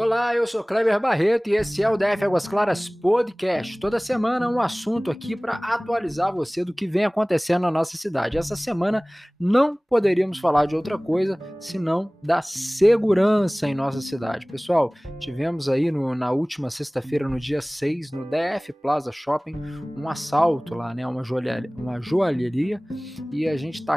Olá, eu sou Kleber Barreto e esse é o DF Águas Claras Podcast. Toda semana um assunto aqui para atualizar você do que vem acontecendo na nossa cidade. Essa semana não poderíamos falar de outra coisa senão da segurança em nossa cidade. Pessoal, tivemos aí no, na última sexta-feira, no dia 6, no DF Plaza Shopping, um assalto lá, né? Uma joalheria, uma joalheria e a gente está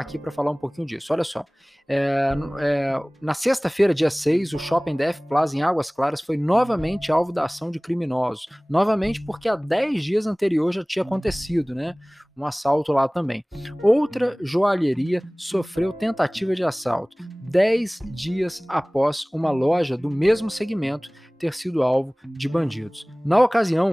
aqui para falar um pouquinho disso. Olha só, é, é, na sexta-feira, dia 6, o Shopping DF Plaza em Águas Claras foi novamente alvo da ação de criminosos. Novamente porque há 10 dias anterior já tinha acontecido, né? Um assalto lá também. Outra joalheria sofreu tentativa de assalto 10 dias após uma loja do mesmo segmento ter sido alvo de bandidos. Na ocasião,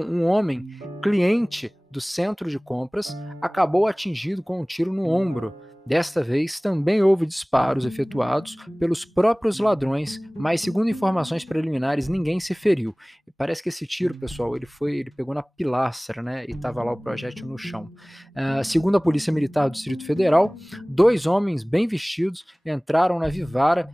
um homem, cliente do centro de compras, acabou atingido com um tiro no ombro Desta vez também houve disparos efetuados pelos próprios ladrões, mas segundo informações preliminares, ninguém se feriu. Parece que esse tiro, pessoal, ele foi, ele pegou na pilastra, né? E estava lá o projétil no chão. Uh, segundo a Polícia Militar do Distrito Federal, dois homens bem vestidos entraram na Vivara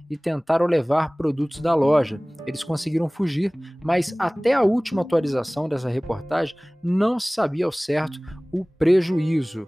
e tentaram levar produtos da loja. Eles conseguiram fugir, mas até a última atualização dessa reportagem não se sabia ao certo o prejuízo.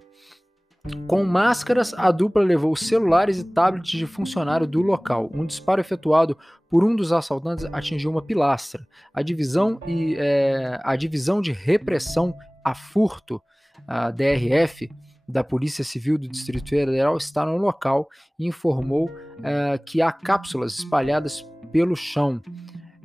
Com máscaras, a dupla levou celulares e tablets de funcionário do local. Um disparo efetuado por um dos assaltantes atingiu uma pilastra. A divisão, e, é, a divisão de repressão a furto, a DRF, da Polícia Civil do Distrito Federal está no local e informou é, que há cápsulas espalhadas pelo chão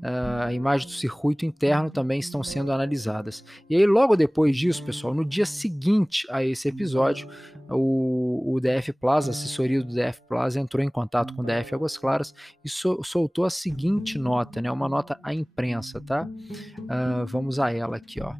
a imagem do circuito interno também estão sendo analisadas. E aí, logo depois disso, pessoal, no dia seguinte a esse episódio, o, o DF Plaza, a assessoria do DF Plaza, entrou em contato com o DF Águas Claras e so, soltou a seguinte nota, né? Uma nota à imprensa, tá? Uh, vamos a ela aqui, ó.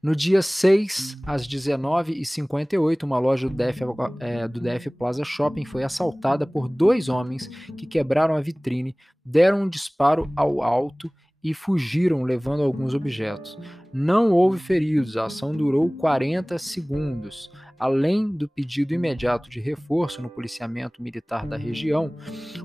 No dia 6, às 19h58, uma loja do DF, é, do DF Plaza Shopping foi assaltada por dois homens que quebraram a vitrine, deram um disparo ao alto e fugiram levando alguns objetos. Não houve feridos, a ação durou 40 segundos. Além do pedido imediato de reforço no policiamento militar da região,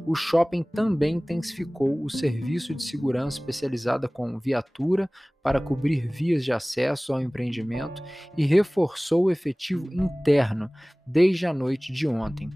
o shopping também intensificou o serviço de segurança especializada com viatura para cobrir vias de acesso ao empreendimento e reforçou o efetivo interno desde a noite de ontem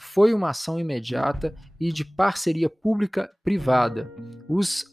foi uma ação imediata e de parceria pública-privada. Os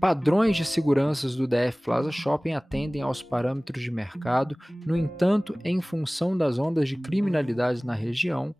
padrões de segurança do DF Plaza Shopping atendem aos parâmetros de mercado, no entanto, em função das ondas de criminalidade na região,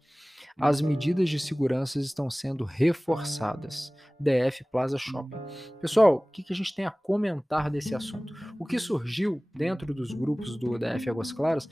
as medidas de segurança estão sendo reforçadas. DF Plaza Shopping. Pessoal, o que a gente tem a comentar desse assunto? O que surgiu dentro dos grupos do DF Águas Claras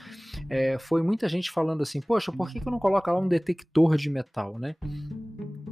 é, foi muita gente falando assim: poxa, por que, que eu não coloco lá um detector de metal, né?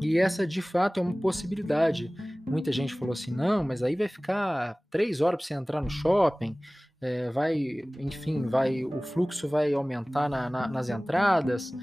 E essa de fato é uma possibilidade. Muita gente falou assim: não, mas aí vai ficar três horas para você entrar no shopping. É, vai, enfim, vai, o fluxo vai aumentar na, na, nas entradas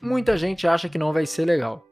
muita gente acha que não vai ser legal.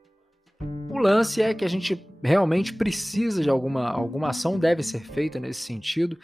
O lance é que a gente realmente precisa de alguma, alguma ação, deve ser feita nesse sentido,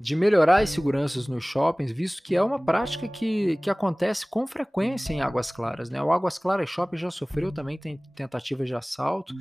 de melhorar as seguranças nos shoppings, visto que é uma prática que, que acontece com frequência em Águas Claras. Né? O Águas Claras Shopping já sofreu também tem tentativas de assalto,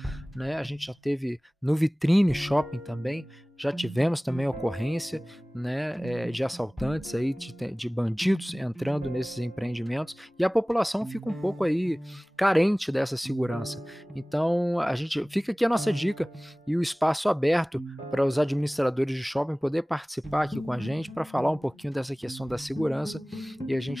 né? a gente já teve no Vitrine Shopping também, já tivemos também ocorrência né, é, de assaltantes aí, de, de, bandidos entrando nesses empreendimentos e a população fica um pouco aí carente dessa segurança. Então a gente fica aqui a nossa dica e o espaço aberto para os administradores de shopping poder participar aqui com a gente para falar um pouquinho dessa questão da segurança e a gente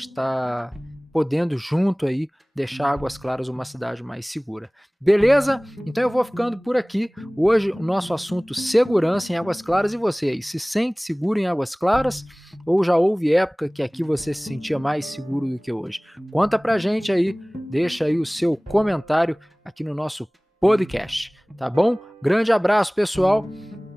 está podendo junto aí deixar Águas Claras uma cidade mais segura. Beleza? Então eu vou ficando por aqui. Hoje o nosso assunto segurança em Águas Claras e você aí, se sente seguro em Águas Claras ou já houve época que aqui você se sentia mais seguro do que hoje? Conta pra gente aí, deixa aí o seu comentário aqui no nosso podcast, tá bom? Grande abraço, pessoal.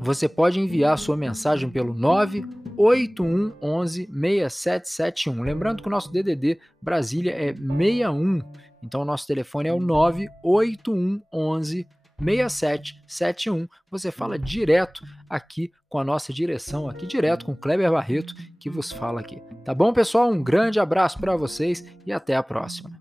Você pode enviar sua mensagem pelo 9 8111 6771. Lembrando que o nosso DDD Brasília é 61, então o nosso telefone é o 98111 6771. Você fala direto aqui com a nossa direção, aqui direto com o Kleber Barreto, que vos fala aqui. Tá bom, pessoal? Um grande abraço para vocês e até a próxima.